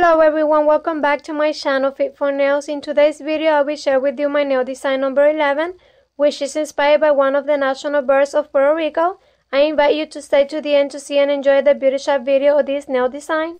Hello everyone, welcome back to my channel FitFourNails. In today's video, I will share with you my nail design number 11, which is inspired by one of the national birds of Puerto Rico. I invite you to stay to the end to see and enjoy the beauty shot video of this nail design.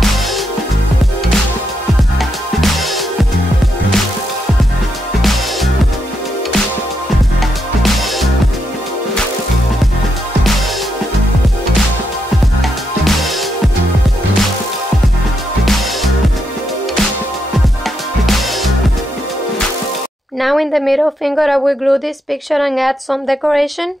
The middle finger I will glue this picture and add some decoration.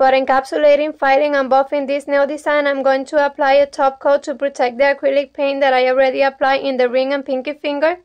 Before encapsulating, filing, and buffing this nail design, I'm going to apply a top coat to protect the acrylic paint that I already applied in the ring and pinky finger.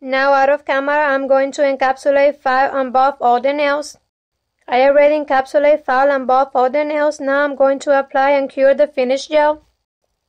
Now out of camera, I'm going to encapsulate, file, and buff all the nails. I already encapsulate, file, and buff all the nails. Now I'm going to apply and cure the finish gel.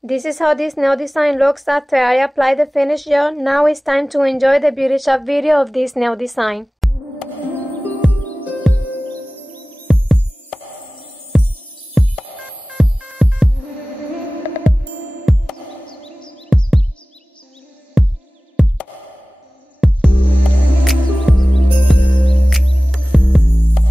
This is how this nail design looks after I apply the finish gel. Now it's time to enjoy the beauty shop video of this nail design.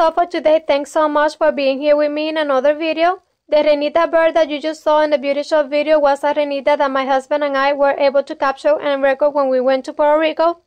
All for today. Thanks so much for being here with me in another video. The Reinita bird that you just saw in the beauty shop video was a Reinita that my husband and I were able to capture and record when we went to Puerto Rico.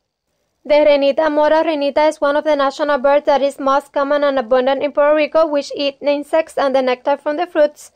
The Reinita mora reinita is one of the national birds that is most common and abundant in Puerto Rico, which eat insects and the nectar from the fruits.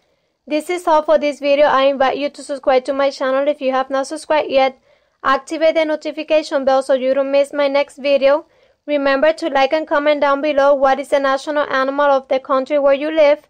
This is all for this video. I invite you to subscribe to my channel if you have not subscribed yet. Activate the notification bell so you don't miss my next video. Remember to like and comment down below what is the national animal of the country where you live.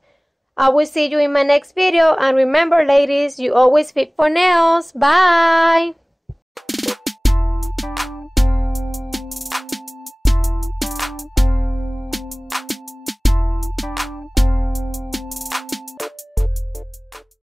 I will see you in my next video and remember ladies, you always fit for nails. Bye!